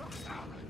Ugh.